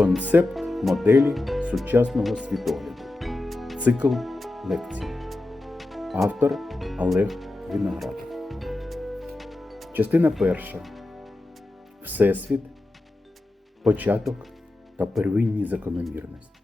Концепт моделі сучасного світогляду. Цикл лекцій. Автор Олег Виноградов. Частина перша. Всесвіт. Початок та первинні закономірності.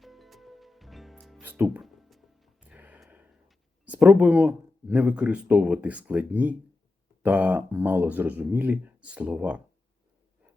Вступ. Спробуємо не використовувати складні та малозрозумілі слова.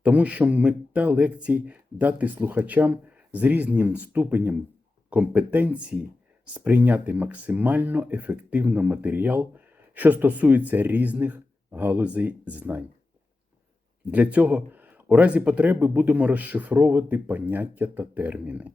Тому що мета лекцій дати слухачам з різним ступенем компетенції сприйняти максимально ефективно матеріал, що стосується різних галузей знань. Для цього у разі потреби будемо розшифровувати поняття та терміни.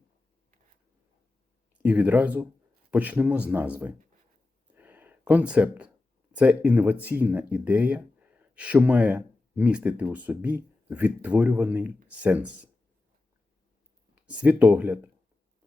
І відразу почнемо з назви. Концепт це інноваційна ідея, що має містити у собі відтворюваний сенс. Світогляд,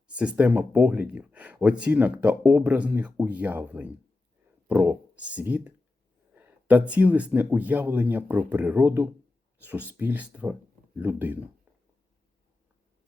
система поглядів, оцінок та образних уявлень про світ та цілісне уявлення про природу, суспільство, людину.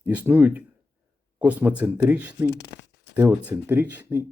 Існують космоцентричний, теоцентричний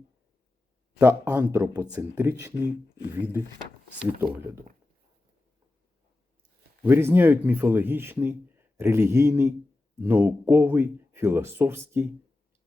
та антропоцентричний види світогляду. Вирізняють міфологічний, релігійний, науковий, філософський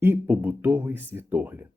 і побутовий світогляд.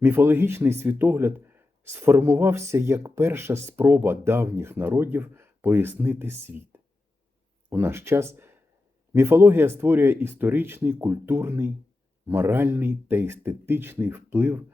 Міфологічний світогляд сформувався як перша спроба давніх народів пояснити світ. У наш час міфологія створює історичний, культурний, моральний та естетичний вплив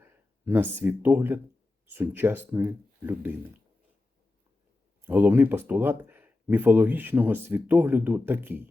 на світогляд сучасної людини. Головний постулат міфологічного світогляду такий: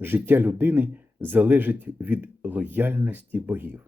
життя людини залежить від лояльності богів.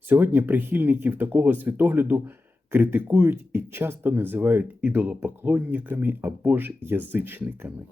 Сьогодні прихильників такого світогляду критикують і часто називають ідолопоклонниками або ж язичниками.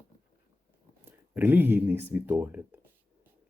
Релігійний світогляд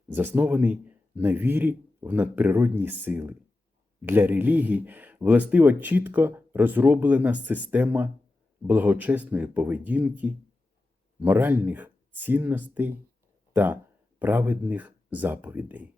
заснований на вірі в надприродні сили. Для релігій властива чітко розроблена система благочесної поведінки, моральних цінностей та праведних заповідей.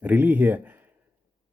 Релігія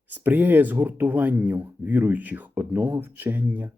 сприяє згуртуванню віруючих одного вчення,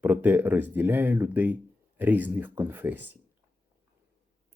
проте розділяє людей різних конфесій.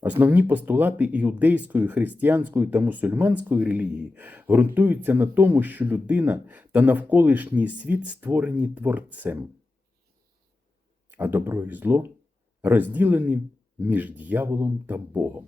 Основні постулати іудейської, християнської та мусульманської релігії ґрунтуються на тому, що людина та навколишній світ створені творцем, а добро і зло розділені між дьяволом та Богом.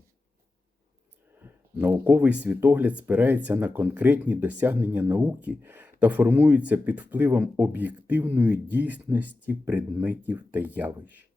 Науковий світогляд спирається на конкретні досягнення науки та формується під впливом об'єктивної дійсності предметів та явищ.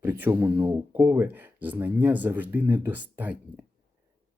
При цьому наукове знання завжди недостатнє,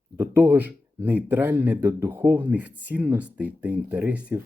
до того ж нейтральне до духовних цінностей та інтересів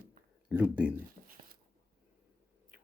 людини.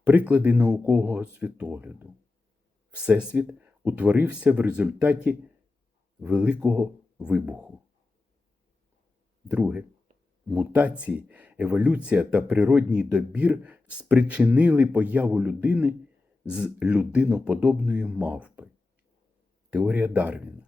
Приклади наукового світогляду. Всесвіт утворився в результаті Великого вибуху. Друге. Мутації, еволюція та природній добір спричинили появу людини з людиноподобної мавпи. Теорія Дарвіна.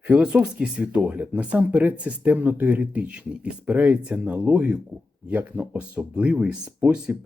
Філософський світогляд насамперед системно-теоретичний і спирається на логіку як на особливий спосіб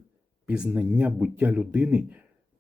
пізнання буття людини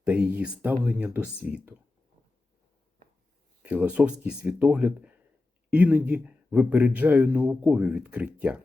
та її ставлення до світу. Філософський світогляд іноді випереджає наукові відкриття.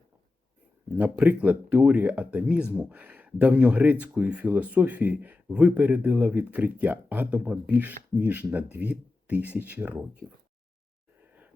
Наприклад, теорія атомізму давньогрецької філософії випередила відкриття атома більш ніж на дві тисячі років.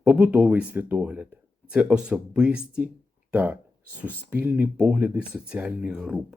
Побутовий світогляд це особисті та суспільні погляди соціальних груп,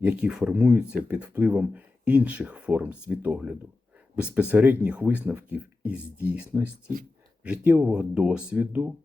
які формуються під впливом інших форм світогляду, безпосередніх висновків із дійсності, життєвого досвіду,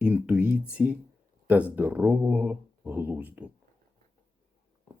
інтуїції та здорового глузду.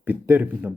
Під терміном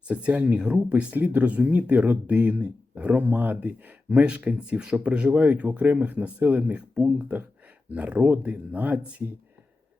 соціальні групи слід розуміти родини, громади, мешканців, що проживають в окремих населених пунктах, народи, нації,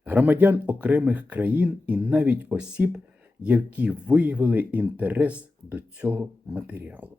громадян окремих країн і навіть осіб, які виявили інтерес до цього матеріалу.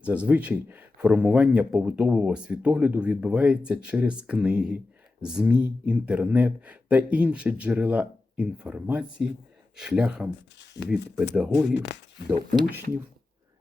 Зазвичай формування побутового світогляду відбувається через книги, ЗМІ, інтернет та інші джерела інформації шляхом від педагогів до учнів,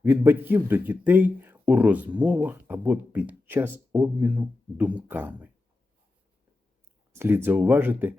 від батьків до дітей у розмовах або під час обміну думками. Слід зауважити,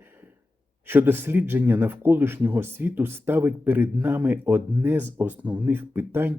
що дослідження навколишнього світу ставить перед нами одне з основних питань,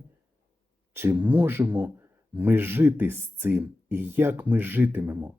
чи можемо ми жити з цим і як ми житимемо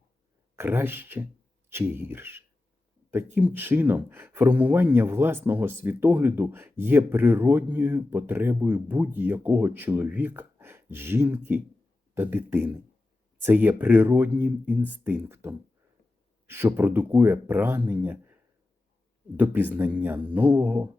краще чи гірше. Таким чином, формування власного світогляду є природньою потребою будь-якого чоловіка, жінки та дитини. Це є природнім інстинктом, що продукує прагнення до пізнання нового,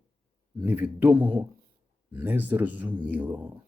невідомого, незрозумілого.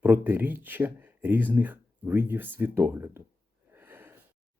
Протиріччя різних видів світогляду.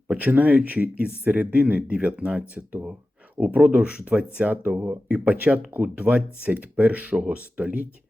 Починаючи із середини 19-го, упродовж 20-го і початку 21-го століть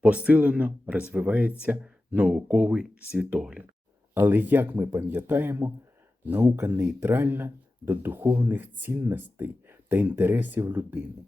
посилено розвивається науковий світогляд. Але, як ми пам'ятаємо, наука нейтральна до духовних цінностей та інтересів людини.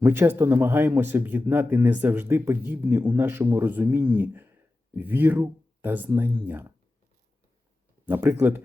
Ми часто намагаємося об'єднати не завжди подібні у нашому розумінні віру та знання. Наприклад,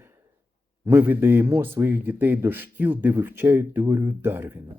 ми видаємо своїх дітей до шкіл, де вивчають теорію Дарвіна,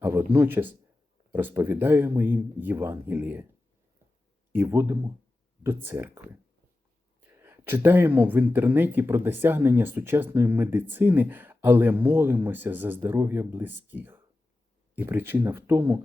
а водночас розповідаємо їм Євангеліє і водимо до церкви. Читаємо в інтернеті про досягнення сучасної медицини, але молимося за здоров'я близьких. І причина в тому,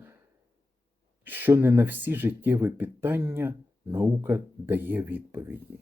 що не на всі життєві питання наука дає відповіді.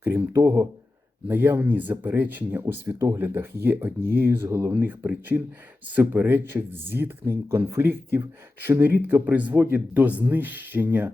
Крім того, наявні заперечення у світоглядах є однією з головних причин суперечок, зіткнень, конфліктів, що нерідко призводять до знищення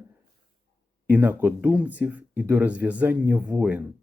інакодумців і до розв'язання воєн.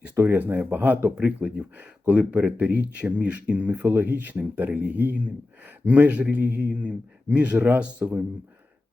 Історія знає багато прикладів, коли переторіччя між міфологічним та релігійним, межрелігійним, міжрасовим,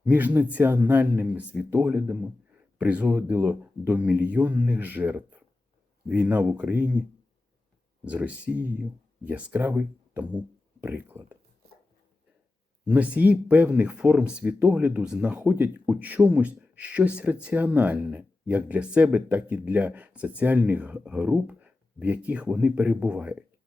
міжнаціональними світоглядами призводило до мільйонних жертв. Війна в Україні з Росією яскравий тому приклад. Носії певних форм світогляду знаходять у чомусь щось раціональне, як для себе, так і для соціальних груп, в яких вони перебувають.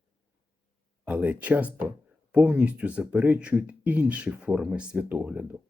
Але часто повністю заперечують інші форми світогляду.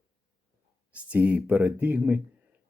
З цієї парадигми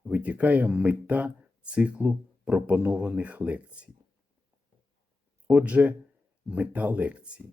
витікає мета циклу пропонованих лекцій. Отже, мета лекцій.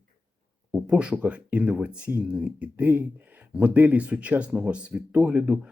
У пошуках інноваційної ідеї, моделі сучасного світогляду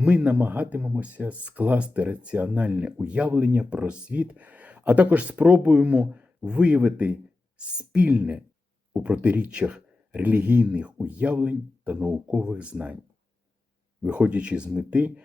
ми намагатимемося скласти раціональне уявлення про світ, а також спробуємо виявити спільне у протиріччях релігійних уявлень та наукових знань. Виходячи з мети,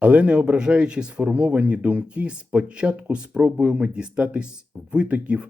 але не ображаючи сформовані думки, спочатку спробуємо дістатись витоків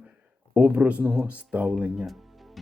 образного ставлення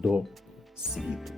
до світу.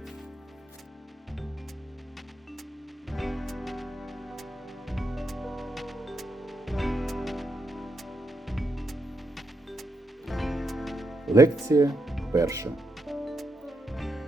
Лекція перша.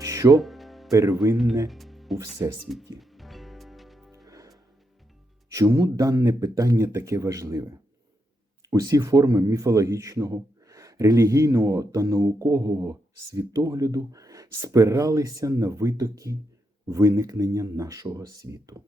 Що первинне у Всесвіті? Чому дане питання таке важливе? Усі форми міфологічного, релігійного та наукового світогляду спиралися на витоки виникнення нашого світу.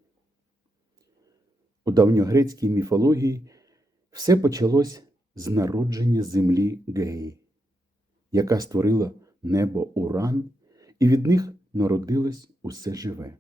У давньогрецькій міфології все почалось з народження землі Геї, яка створила небо Уран, і від них народилось усе живе.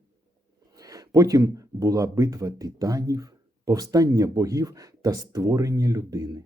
Потім була битва титанів, повстання богів та створення людини.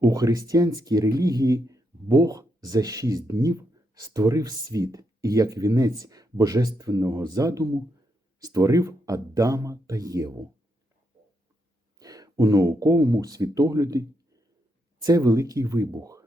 У християнській релігії Бог за шість днів створив світ і, як вінець божественного задуму, створив Адама та Єву. У науковому світогляді це великий вибух,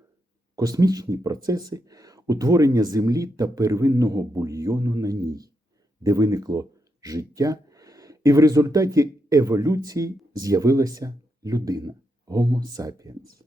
космічні процеси утворення Землі та первинного бульйону на ній, де виникло життя І в результаті еволюції з'явилася людина Homo sapiens.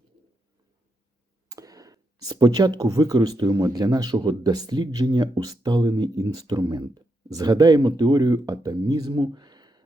Спочатку використаємо для нашого дослідження усталений інструмент. Згадаємо теорію атомізму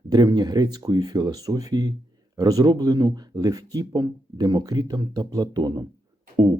древньогрецької філософії, розроблену Левтіпом, Демокритом та Платоном у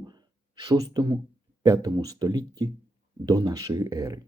VI-V столітті до нашої ери.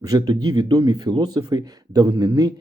Вже тоді відомі філософи давнини,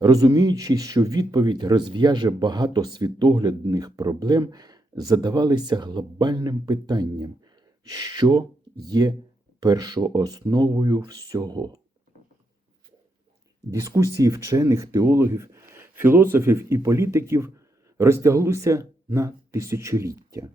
розуміючи, що відповідь розв'яже багато світоглядних проблем, задавалися глобальним питанням, що є першоосновою всього. Дискусії вчених, теологів, філософів і політиків розтяглися на тисячоліття,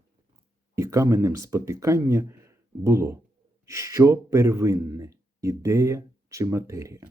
і каменем спотикання було, що первинне ідея чи матерія.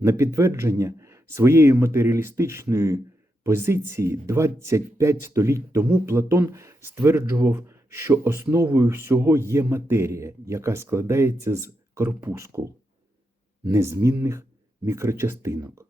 На підтвердження своєї матеріалістичної позиції 25 століть тому Платон стверджував, що основою всього є матерія, яка складається з корпускул, незмінних мікрочастинок.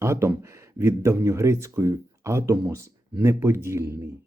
Атом від давньогрецької атомос неподільний.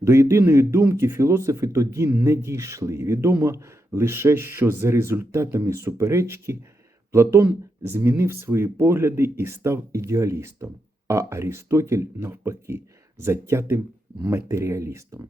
До єдиної думки філософи тоді не дійшли. Відомо лише, що за результатами суперечки Платон змінив свої погляди і став ідеалістом, а Арістотель, навпаки, затятим матеріалістом.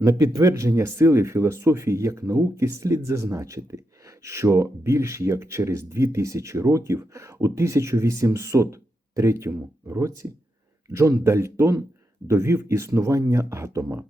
На підтвердження сили філософії як науки слід зазначити, що більш як через дві тисячі років, у 1803 році, Джон Дальтон довів існування атома,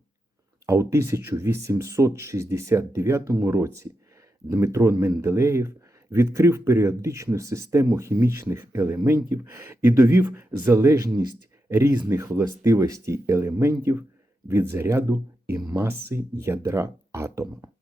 а у 1869 році Дмитро Менделеєв відкрив періодичну систему хімічних елементів і довів залежність різних властивостей елементів від заряду і маси ядра атома.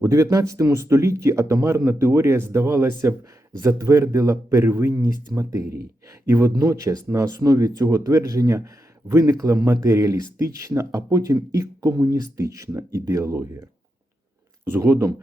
У 19 столітті атомарна теорія, здавалося б, затвердила первинність матерії, і водночас на основі цього твердження виникла матеріалістична, а потім і комуністична ідеологія. Згодом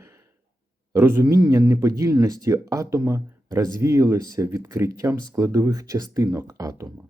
розуміння неподільності атома розвіялося відкриттям складових частинок атома,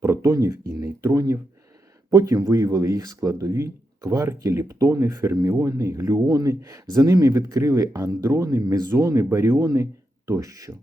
протонів і нейтронів, потім виявили їх складові. Кварки, ліптони, ферміони, глюони, за ними відкрили андрони, мезони, баріони тощо.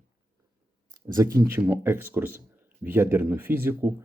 Закінчимо екскурс в ядерну фізику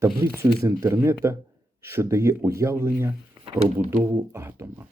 таблицею з інтернета, що дає уявлення про будову атома.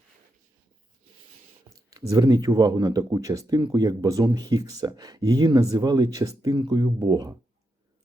Зверніть увагу на таку частинку, як бозон Хіггса. Її називали частинкою Бога.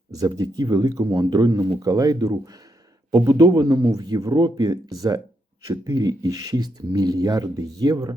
Завдяки великому андронному колайдеру, побудованому в Європі за 4,6 мільярди євро,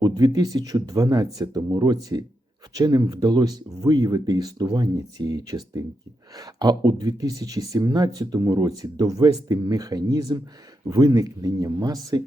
у 2012 році вченим вдалося виявити існування цієї частинки, а у 2017 році довести механізм виникнення маси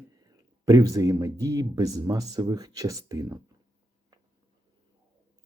при взаємодії безмасових частинок.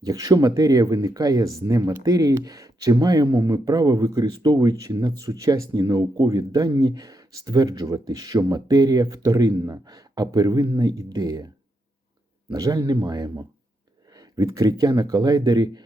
Якщо матерія виникає з нематерії, чи маємо ми право, використовуючи надсучасні наукові дані, стверджувати, що матерія вторинна, а первинна ідея? На жаль, не маємо. Відкриття на колайдері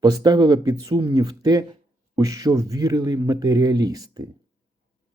поставило під сумнів те, у що вірили матеріалісти,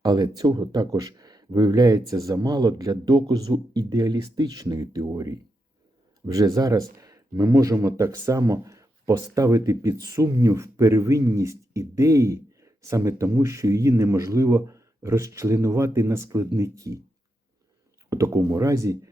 але цього також виявляється замало для доказу ідеалістичної теорії. Вже зараз ми можемо так само поставити під сумнів первинність ідеї, саме тому, що її неможливо розчленувати на складники. У такому разі,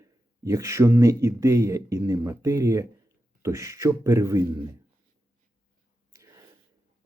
якщо не ідея і не матерія, то що первинне?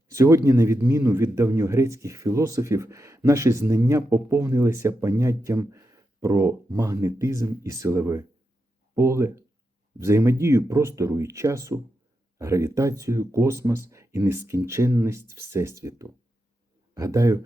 Сьогодні, на відміну від давньогрецьких філософів, наші знання поповнилися поняттям про магнетизм і силове поле, взаємодію простору і часу, гравітацію, космос і нескінченність Всесвіту. Гадаю,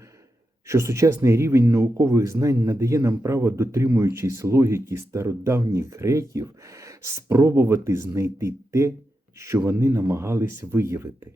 що сучасний рівень наукових знань надає нам право, дотримуючись логіки стародавніх греків, спробувати знайти те, що вони намагались виявити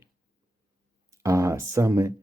а саме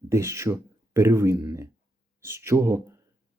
дещо первинне, з чого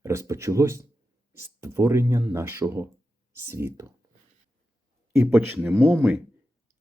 розпочалось створення нашого світу. І почнемо ми,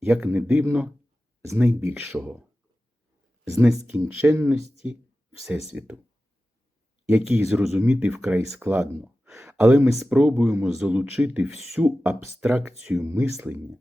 як не дивно, з найбільшого, з нескінченності Всесвіту, який зрозуміти вкрай складно, але ми спробуємо залучити всю абстракцію мислення,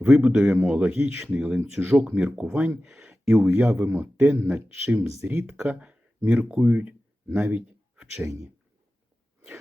вибудуємо логічний ланцюжок міркувань і уявимо те, над чим зрідка міркують навіть вчені.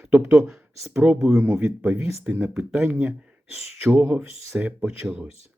Тобто спробуємо відповісти на питання, з чого все почалось.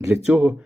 Для цього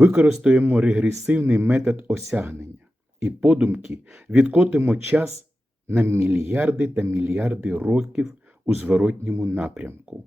використаємо регресивний метод осягнення і подумки відкотимо час на мільярди та мільярди років у зворотньому напрямку.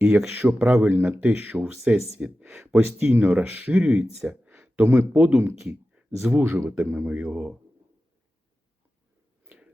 І якщо правильно те, що Всесвіт постійно розширюється, то ми подумки звужуватимемо його.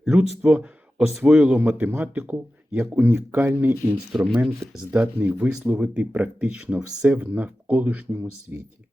Людство освоїло математику як унікальний інструмент, здатний висловити практично все в навколишньому світі.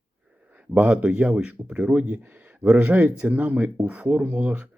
Багато явищ у природі виражаються нами у формулах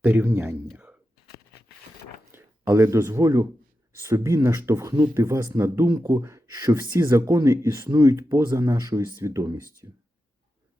та рівняннях. Але дозволю собі наштовхнути вас на думку, що всі закони існують поза нашою свідомістю.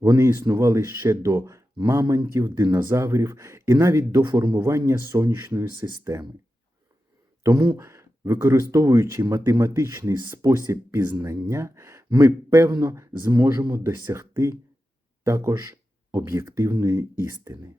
Вони існували ще до мамонтів, динозаврів і навіть до формування сонячної системи. Тому, використовуючи математичний спосіб пізнання, ми певно зможемо досягти також об'єктивної істини.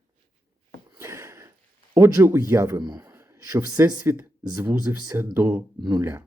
Отже, уявимо, що Всесвіт звузився до нуля.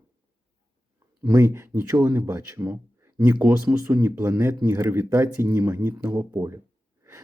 Ми нічого не бачимо, ні космосу, ні планет, ні гравітації, ні магнітного поля.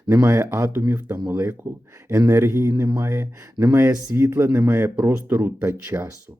Немає атомів та молекул, енергії немає, немає світла, немає простору та часу.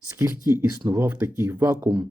Скільки існував такий вакуум?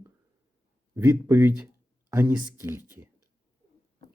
Відповідь ані скільки.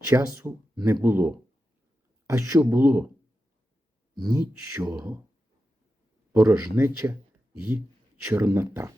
Часу не було. А що було? Нічого. Порожнеча і чорнота.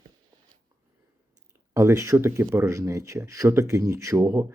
Але що таке порожнеча? Що таке нічого?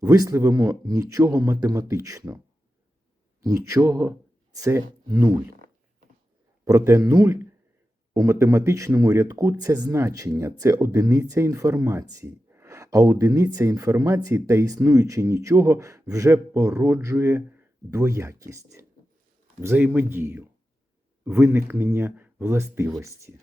Висловимо нічого математично. Нічого це нуль. Проте нуль у математичному рядку це значення, це одиниця інформації. А одиниця інформації та існуючи нічого вже породжує двоякість, взаємодію, виникнення властивості.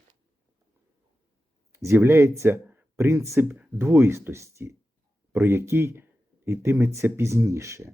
З'являється принцип двоїстості, про який йтиметься пізніше.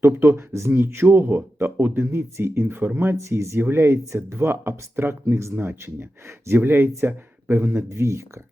Тобто з нічого та одиниці інформації з'являється два абстрактних значення, з'являється певна двійка.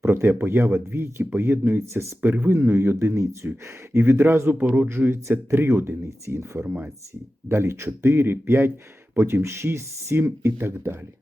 Проте поява двійки поєднується з первинною одиницею і відразу породжуються три одиниці інформації. Далі 4, 5, потім 6, 7 і так далі.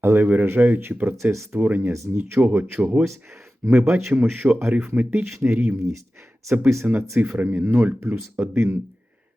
Але виражаючи процес створення з нічого чогось, ми бачимо, що арифметична рівність, записана цифрами 0 плюс 1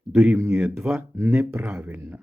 дорівнює 2, неправильна.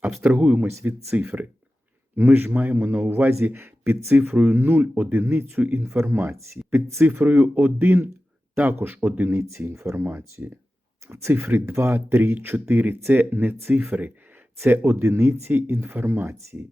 Абстрагуємось від цифри. Ми ж маємо на увазі під цифрою 0 одиницю інформації. Під цифрою 1 також одиниці інформації. Цифри 2, 3, 4 це не цифри, це одиниці інформації.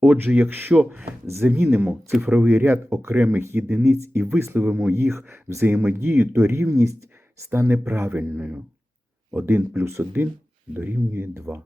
Отже, якщо замінимо цифровий ряд окремих єдиниць і висловимо їх взаємодію, то рівність стане правильною. 1 плюс 1 дорівнює 2.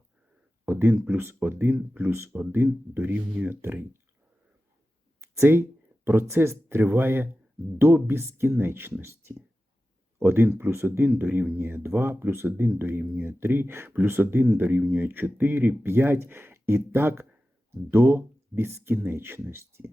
1 плюс 1 плюс 1 дорівнює 3. Цей процес триває до безкінечності. 1 плюс 1 дорівнює 2, плюс 1 дорівнює 3, плюс 1 дорівнює 4, 5 і так до безкінечності.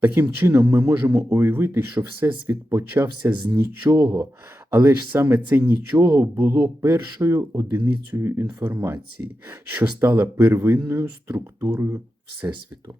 Таким чином, ми можемо уявити, що Всесвіт почався з нічого, але ж саме це нічого було першою одиницею інформації, що стала первинною структурою Всесвіту.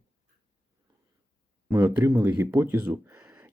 Ми отримали гіпотезу,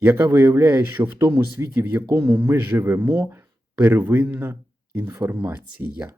яка виявляє, що в тому світі, в якому ми живемо, первинна інформація.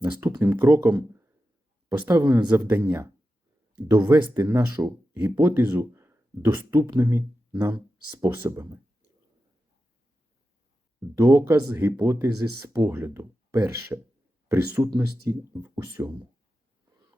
Наступним кроком поставимо завдання довести нашу гіпотезу доступними нам способами. Доказ гіпотези з погляду. Перше присутності в усьому.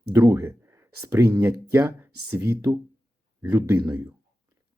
Друге сприйняття світу людиною.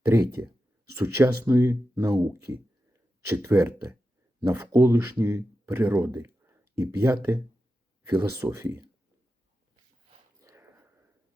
Третє сучасної науки. Четверте навколишньої природи. І п'яте філософії.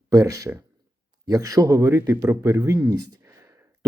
Перше. Якщо говорити про первинність,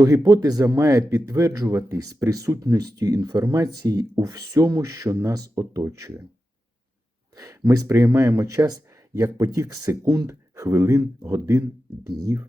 то гіпотеза має підтверджуватись присутністю інформації у всьому, що нас оточує. Ми сприймаємо час як потік секунд, хвилин, годин, днів.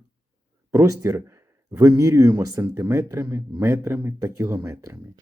Простір вимірюємо сантиметрами, метрами та кілометрами.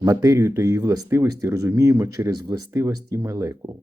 Матерію та її властивості розуміємо через властивості молекул.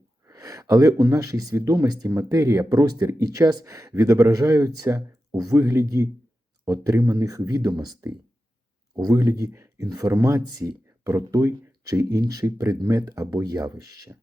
Але у нашій свідомості матерія, простір і час відображаються у вигляді отриманих відомостей, у вигляді інформації про той чи інший предмет або явище.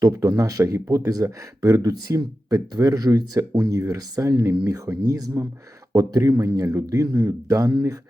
Тобто наша гіпотеза передусім підтверджується універсальним механізмом отримання людиною даних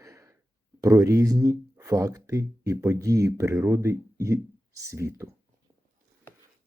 про різні факти і події природи і світу.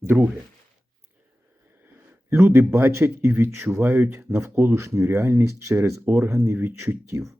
Друге. Люди бачать і відчувають навколишню реальність через органи відчуттів,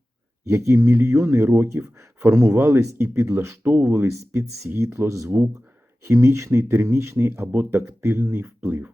які мільйони років формувались і підлаштовувались під світло, звук, хімічний, термічний або тактильний вплив.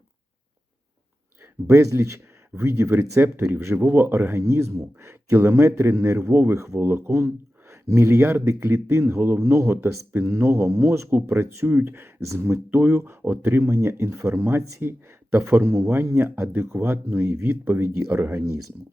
Безліч видів рецепторів живого організму, кілометри нервових волокон, мільярди клітин головного та спинного мозку працюють з метою отримання інформації та формування адекватної відповіді організму.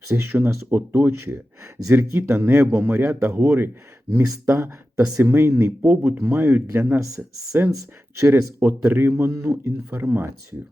Все, що нас оточує, зірки та небо, моря та гори, міста та сімейний побут мають для нас сенс через отриману інформацію.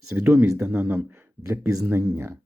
Свідомість дана нам для пізнання.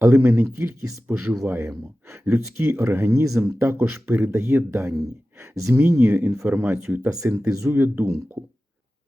Але ми не тільки споживаємо, людський організм також передає дані, змінює інформацію та синтезує думку,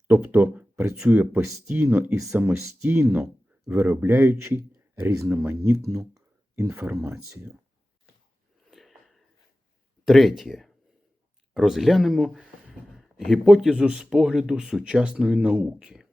тобто працює постійно і самостійно, виробляючи різноманітну інформацію. Третє. Розглянемо гіпотезу з погляду сучасної науки.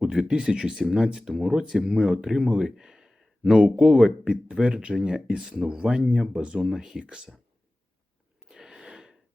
У 2017 році ми отримали наукове підтвердження існування бозона Хіггса.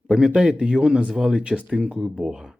Пам'ятаєте, його назвали частинкою Бога.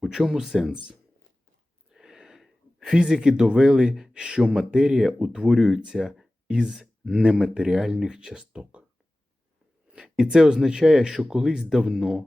У чому сенс? Фізики довели, що матерія утворюється із нематеріальних часток. І це означає, що колись давно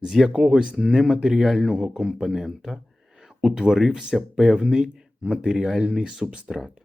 з якогось нематеріального компонента утворився певний матеріальний субстрат.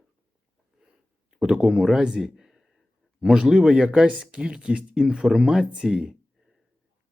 У такому разі, можливо, якась кількість інформації,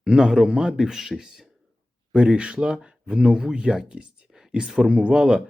нагромадившись, перейшла в нову якість і сформувала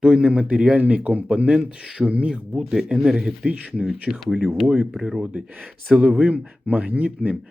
той нематеріальний компонент, що міг бути енергетичною чи хвильової природи, силовим, магнітним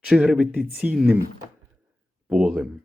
чи гравітаційним полем.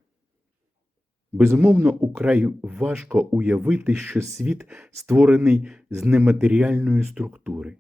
Безумовно, украй важко уявити, що світ створений з нематеріальної структури.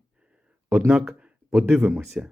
Однак подивимося,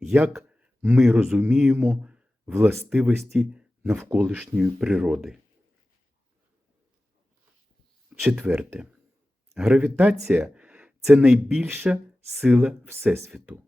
як ми розуміємо властивості навколишньої природи. Четверте. Гравітація це найбільша сила Всесвіту.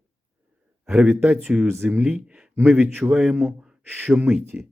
Гравітацією Землі ми відчуваємо щомиті,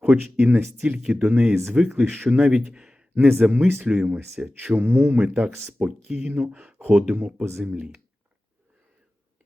хоч і настільки до неї звикли, що навіть не замислюємося, чому ми так спокійно ходимо по землі.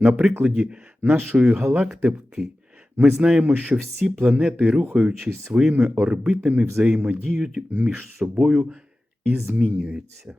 На прикладі нашої галактики ми знаємо, що всі планети, рухаючись своїми орбитами, взаємодіють між собою і змінюються.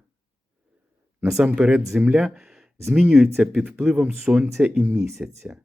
Насамперед, Земля змінюється під впливом Сонця і місяця,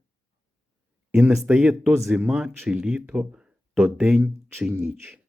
і настає то зима чи літо, то день чи ніч.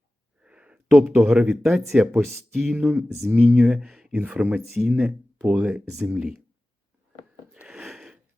Тобто гравітація постійно змінює інформаційне поле Землі.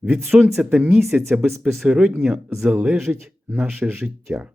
Від Сонця та місяця безпосередньо залежить наше життя.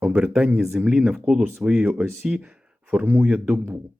Обертання Землі навколо своєї осі формує добу.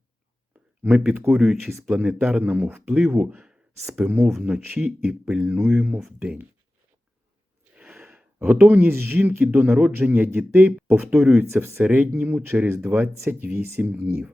Ми, підкорюючись планетарному впливу, спимо вночі і пильнуємо вдень. Готовність жінки до народження дітей повторюється в середньому через 28 днів,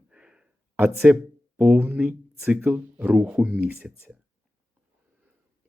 а це повний цикл руху місяця.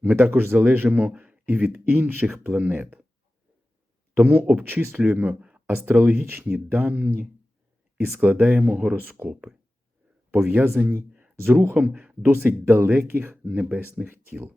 Ми також залежимо і від інших планет, тому обчислюємо астрологічні дані і складаємо гороскопи, пов'язані з рухом досить далеких небесних тіл.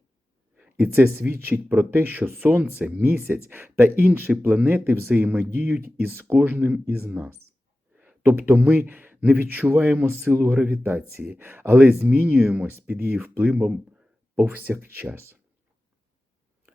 І це свідчить про те, що Сонце, місяць та інші планети взаємодіють із кожним із нас. Тобто ми не відчуваємо силу гравітації, але змінюємось під її впливом повсякчас.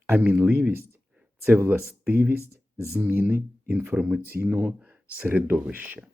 А мінливість це властивість зміни інформаційного середовища.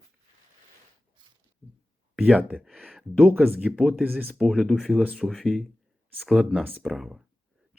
П'яте. Доказ гіпотези з погляду філософії складна справа.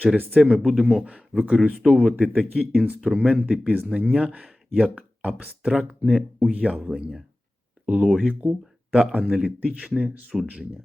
Через це ми будемо використовувати такі інструменти пізнання, як абстрактне уявлення, логіку та аналітичне судження.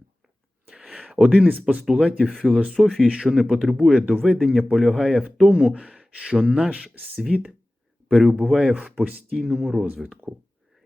Один із постулатів філософії, що не потребує доведення, полягає в тому, що наш світ перебуває в постійному розвитку.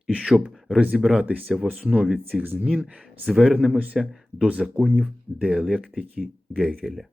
І щоб розібратися в основі цих змін, звернемося до законів діалектики Гегеля.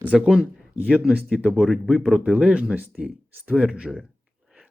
Закон єдності та боротьби протилежностей стверджує,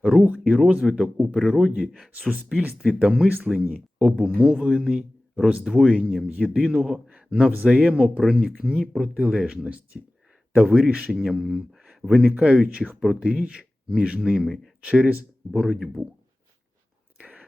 рух і розвиток у природі, суспільстві та мисленні обумовлений роздвоєнням єдиного на взаємопроникні протилежності та вирішенням виникаючих протиріч між ними через боротьбу.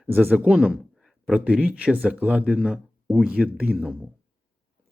За законом протиріччя закладено у єдиному.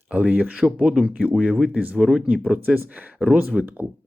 Але якщо подумки уявити зворотній процес розвитку,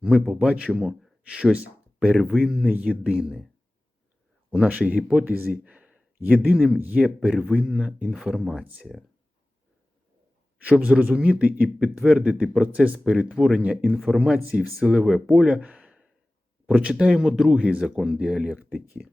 ми побачимо щось первинне єдине. У нашій гіпотезі єдиним є первинна інформація. Щоб зрозуміти і підтвердити процес перетворення інформації в силове поля, прочитаємо другий закон діалектики.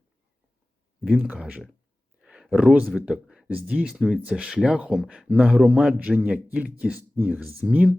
Він каже, розвиток здійснюється шляхом нагромадження кількісних змін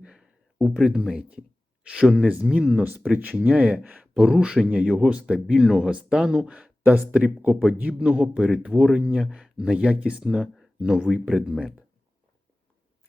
у предметі, що незмінно спричиняє порушення його стабільного стану та стрибкоподібного перетворення на якісно новий предмет.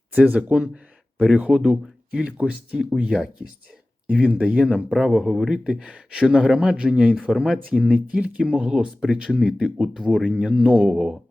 Це закон переходу кількості у якість. І він дає нам право говорити, що нагромадження інформації не тільки могло спричинити утворення нового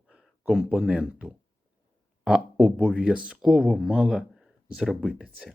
компоненту, а обов'язково мала зробити це.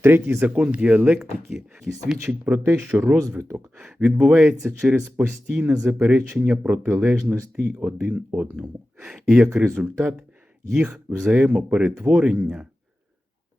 Третій закон діалектики свідчить про те, що розвиток відбувається через постійне заперечення протилежностей один одному, і як результат їх взаємоперетворення,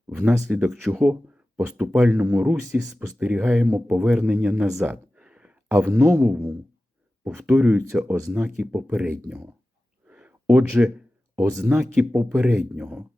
внаслідок чого поступальному русі спостерігаємо повернення назад, а в новому повторюються ознаки попереднього. Отже, ознаки попереднього,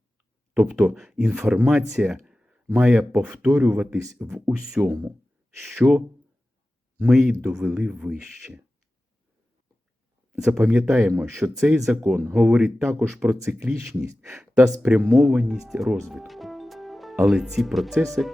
тобто інформація має повторюватись в усьому, що ми й довели вище. Запам'ятаємо, що цей закон говорить також про циклічність та спрямованість розвитку. Але ці процеси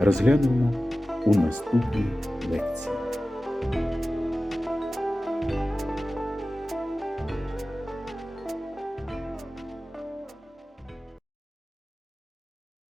розглянемо у наступній лекції.